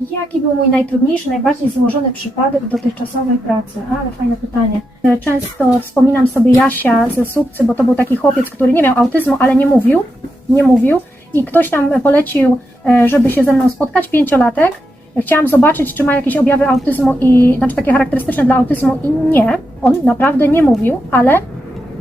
Jaki był mój najtrudniejszy, najbardziej złożony przypadek dotychczasowej pracy? Ale fajne pytanie. E, Często wspominam sobie Jasia ze Subcy, bo to był taki chłopiec, który nie miał autyzmu, ale nie mówił. Nie mówił. I ktoś tam polecił, e, żeby się ze mną spotkać, pięciolatek. Chciałam zobaczyć, czy ma jakieś objawy autyzmu, i, znaczy takie charakterystyczne dla autyzmu i nie. On naprawdę nie mówił, ale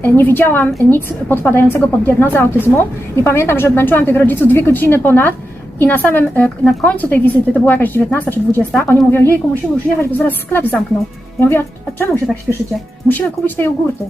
E, nie widziałam nic podpadającego pod diagnozę autyzmu i pamiętam, że męczyłam tych rodziców dwie godziny ponad i na samym, e, na końcu tej wizyty, to była jakaś 19 czy 20, oni mówią, jejku, musimy już jechać, bo zaraz sklep zamknął. Ja mówię, a, czemu się tak śpieszycie? Musimy kupić te jogurty.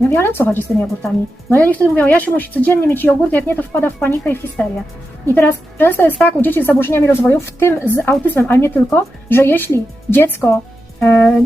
Ja mówię, ale o co chodzi z tymi jogurtami? No i oni wtedy mówią, Jasiu musi codziennie mieć jogurt, jak nie to wpada w panikę i w histerię. I teraz często jest tak u dzieci z zaburzeniami rozwoju, w tym z autyzmem, ale nie tylko, że jeśli dziecko e,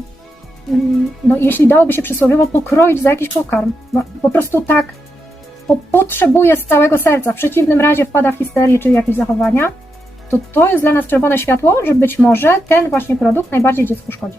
mm, no, jeśli dałoby się przysłowiowo pokroić za jakiś pokarm, no, po prostu tak po, potrzebuje z całego serca, w przeciwnym razie wpada w histerię czy jakieś zachowania, to to jest dla nas czerwone światło, że być może ten właśnie produkt najbardziej dziecku szkodzi.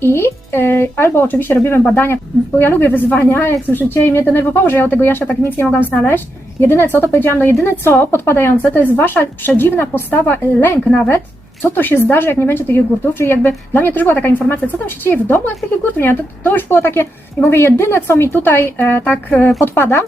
I y, albo oczywiście robimy badania, bo ja lubię wyzwania, jak słyszycie, i mnie denerwowało, że ja u tego Jasia tak nic nie mogłam znaleźć. Jedyne co, to powiedziałam, no jedyne co podpadające, to jest wasza przedziwna postawa, y, lęk nawet, co to się zdarzy, jak nie będzie tych jogurtów, czyli jakby dla mnie też była taka informacja, co tam się dzieje w domu, jak tych jogurtów nie ma. To, to już było takie, i mówię, jedyne co mi tutaj e, tak e, podpada,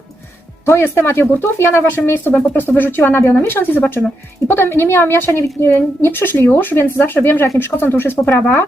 to jest temat jogurtów. Ja na waszym miejscu bym po prostu wyrzuciła nabiał na miesiąc i zobaczymy. I potem nie miałam Jasia, nie, nie, nie przyszli już, więc zawsze wiem, że jak nie przychodzą, to już jest poprawa.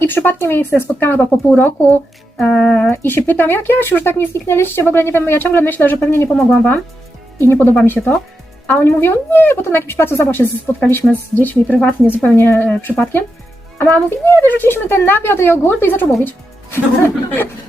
I przypadkiem się spotkałam chyba po pół roku e, i się pytam, jak Jasiu, już tak nie zniknęliście, w ogóle nie wiem, ja ciągle myślę, że pewnie nie pomogłam wam i nie podoba mi się to. A oni mówią, nie, bo to na jakimś placu zabaw się spotkaliśmy z dziećmi prywatnie, zupełnie e, przypadkiem. A mama mówi, nie, wyrzuciliśmy ten nabiał, te jogurty i zaczął mówić.